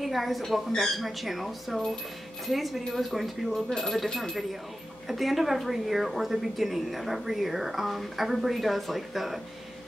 Hey guys, welcome back to my channel. So today's video is going to be a little bit of a different video. At the end of every year or the beginning of every year, um, everybody does like the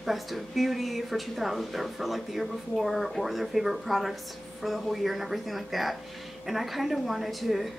best of beauty for 2000 or for like the year before or their favorite products for the whole year and everything like that. And I kind of wanted to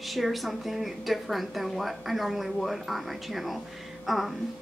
share something different than what I normally would on my channel. Um,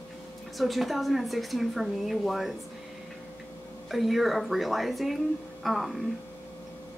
so 2016 for me was a year of realizing um,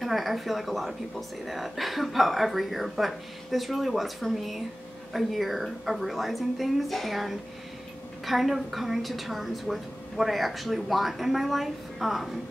and I, I feel like a lot of people say that about every year, but this really was for me a year of realizing things and kind of coming to terms with what I actually want in my life. Um,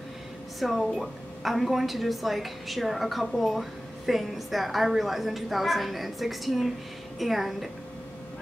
so I'm going to just like share a couple things that I realized in 2016 and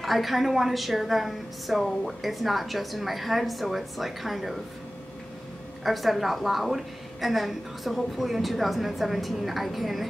I kind of want to share them so it's not just in my head so it's like kind of I've said it out loud and then so hopefully in 2017 I can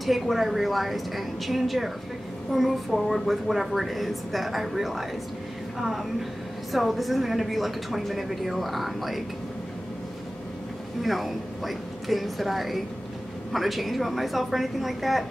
take what I realized and change it or, or move forward with whatever it is that I realized. Um, so this isn't going to be like a 20 minute video on like, you know, like things that I want to change about myself or anything like that.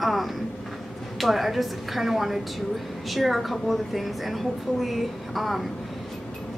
Um, but I just kind of wanted to share a couple of the things and hopefully um,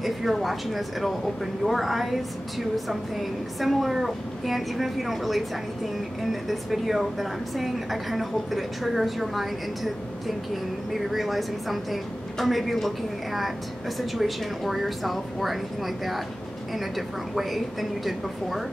if you're watching this, it'll open your eyes to something similar. And even if you don't relate to anything in this video that I'm saying, I kind of hope that it triggers your mind into thinking, maybe realizing something, or maybe looking at a situation or yourself or anything like that in a different way than you did before.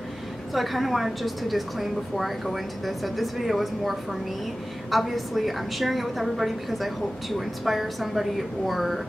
So I kind of wanted just to disclaim before I go into this that this video is more for me. Obviously, I'm sharing it with everybody because I hope to inspire somebody or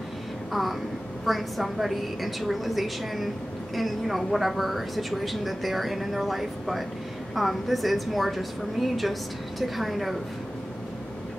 um, bring somebody into realization in you know whatever situation that they are in in their life but um, this is more just for me just to kind of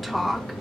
talk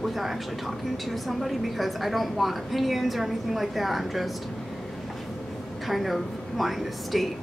without actually talking to somebody because I don't want opinions or anything like that I'm just kind of wanting to state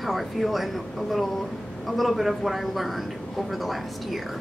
how I feel and a little a little bit of what I learned over the last year.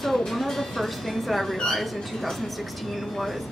So one of the first things that I realized in 2016 was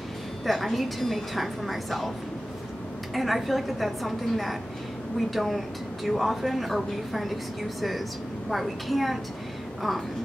that I need to make time for myself. And I feel like that that's something that we don't do often or we find excuses why we can't. Um,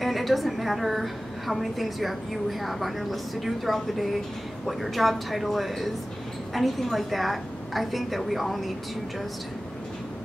and it doesn't matter how many things you have you have on your list to do throughout the day, what your job title is, anything like that. I think that we all need to just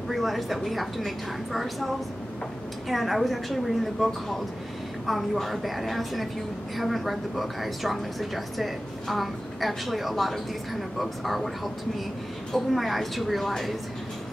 realize that we have to make time for ourselves. And I was actually reading the book called um, You Are a Badass. And if you haven't read the book, I strongly suggest it. Um, actually, a lot of these kind of books are what helped me open my eyes to realize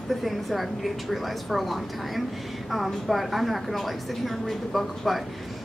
the things that I've needed to realize for a long time. Um, but I'm not going to like sit here and read the book, but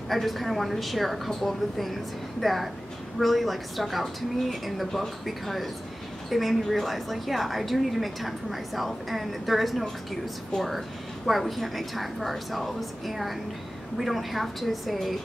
I just kind of wanted to share a couple of the things that really like stuck out to me in the book because it made me realize like yeah I do need to make time for myself and there is no excuse for why we can't make time for ourselves and we don't have to say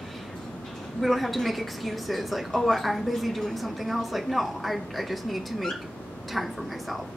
we don't have to make excuses like oh I'm busy doing something else. Like no I, I just need to make time for myself.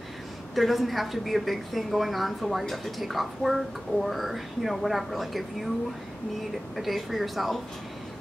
There doesn't have to be a big thing going on for why you have to take off work or you know whatever. Like if you need a day for yourself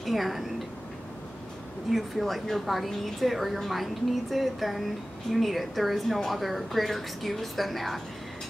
and you feel like your body needs it or your mind needs it then you need it. There is no other greater excuse than that.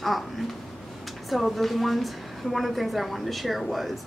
Um, so the, the ones one of the things that I wanted to share was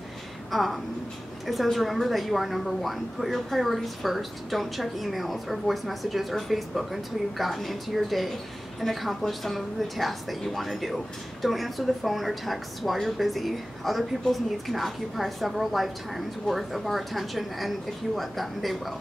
um, it says remember that you are number one. Put your priorities first. Don't check emails or voice messages or Facebook until you've gotten into your day and accomplished some of the tasks that you want to do. Don't answer the phone or texts while you're busy. Other people's needs can occupy several lifetimes worth of our attention and if you let them, they will.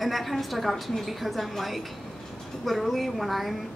And that kind of stuck out to me because I'm like, literally when I'm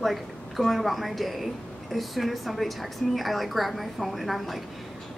like going about my day, as soon as somebody texts me, I like grab my phone and I'm like,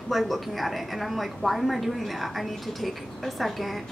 like looking at it and I'm like why am I doing that? I need to take a second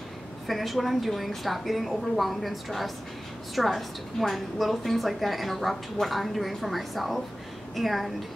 finish what I'm doing stop getting overwhelmed and stressed stressed when little things like that interrupt what I'm doing for myself and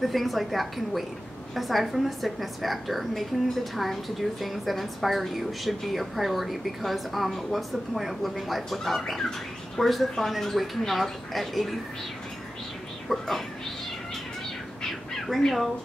the things like that can wait. Aside from the sickness factor making the time to do things that inspire you should be a priority because um what's the point of living life without them? Where's the fun in waking up at 80 oh Ringo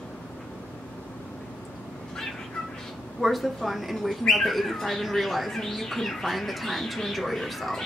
Where's the fun in waking up at 85 and realizing you couldn't find the time to enjoy yourself?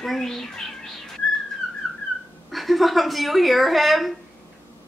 Rain. Mom, do you hear him?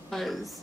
Because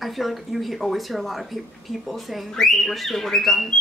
I feel like you he always hear a lot of pe people saying that they wish they would have done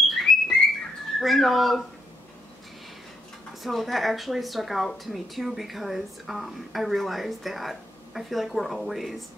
Ringo. So that actually stuck out to me too because um, I realized that I feel like we're always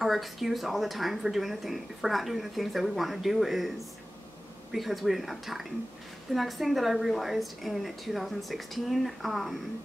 our excuse all the time for doing the thing for not doing the things that we want to do is because we didn't have time. The next thing that I realized in 2016 um,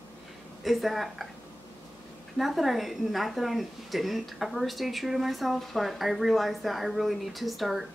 is that not that I not that I didn't ever stay true to myself, but I realized that I really need to start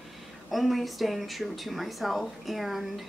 only staying true to myself and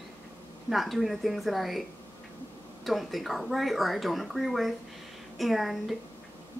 not doing the things that I don't think are right or I don't agree with and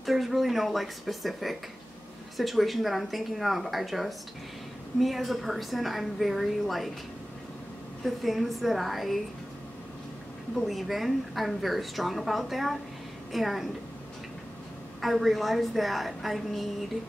there's really no like specific situation that I'm thinking of. I just, me as a person, I'm very like, the things that I believe in, I'm very strong about that. And I realize that I need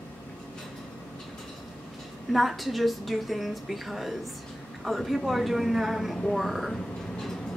not to just do things because other people are doing them or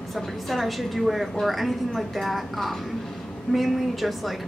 somebody said I should do it or anything like that. Um, mainly just like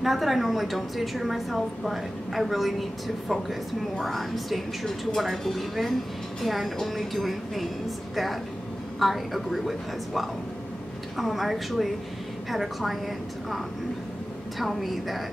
not that I normally don't stay true to myself, but I really need to focus more on staying true to what I believe in and only doing things that I agree with as well. Um, I actually had a client um, tell me that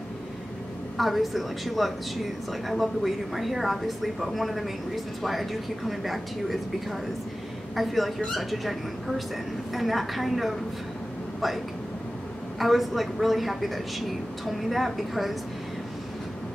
obviously like she looks she's like I love the way you do my hair obviously but one of the main reasons why I do keep coming back to you is because I feel like you're such a genuine person and that kind of like I was like really happy that she told me that because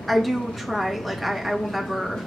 I do try like I, I will never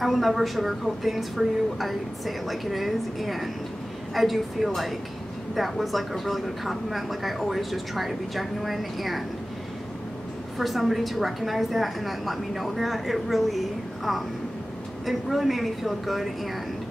I will never sugarcoat things for you. I say it like it is and I do feel like that was like a really good compliment. Like I always just try to be genuine and for somebody to recognize that and then let me know that it really um, it really made me feel good and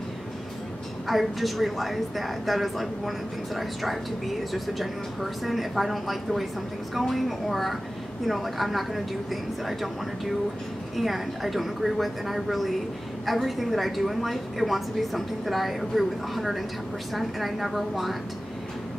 I just realized that that is like one of the things that I strive to be is just a genuine person. If I don't like the way something's going or, you know, like I'm not going to do things that I don't want to do and I don't agree with and I really, everything that I do in life, it wants to be something that I agree with 110% and I never want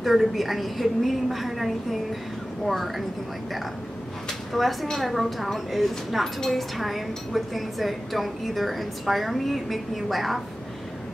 there to be any hidden meaning behind anything or anything like that. The last thing that I wrote down is not to waste time with things that don't either inspire me, make me laugh,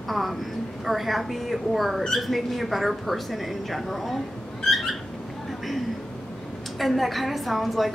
um, or happy or just make me a better person in general. and that kind of sounds like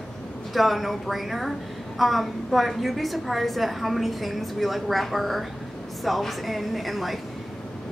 duh no-brainer um, but you'd be surprised at how many things we like wrap ourselves in and like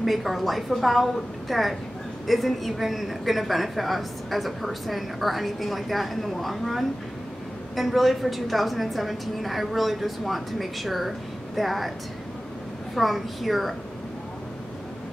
make our life about that isn't even going to benefit us as a person or anything like that in the long run. And really for 2017, I really just want to make sure that from here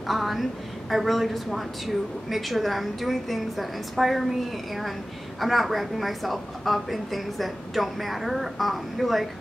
on. I really just want to make sure that I'm doing things that inspire me and I'm not wrapping myself up in things that don't matter. Um, I feel like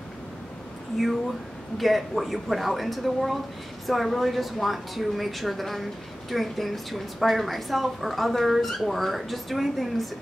you get what you put out into the world so I really just want to make sure that I'm doing things to inspire myself or others or just doing things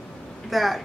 that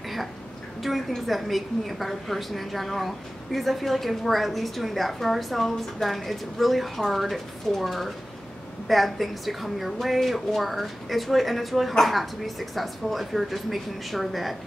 doing things that make me a better person in general because I feel like if we're at least doing that for ourselves then it's really hard for bad things to come your way or it's really and it's really hard not to be successful if you're just making sure that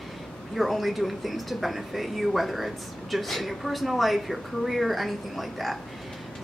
you're only doing things to benefit you whether it's just in your personal life your career anything like that.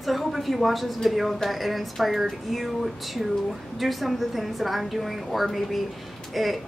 So I hope if you watch this video that it inspired you to do some of the things that I'm doing or maybe it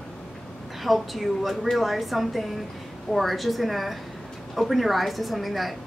helped you like realize something or it's just gonna open your eyes to something that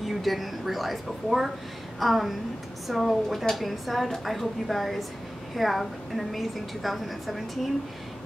you didn't realize before um, so with that being said, I hope you guys have an amazing 2017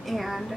and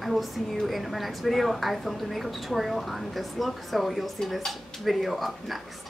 I will see you in my next video. I filmed a makeup tutorial on this look, so you'll see this video up next.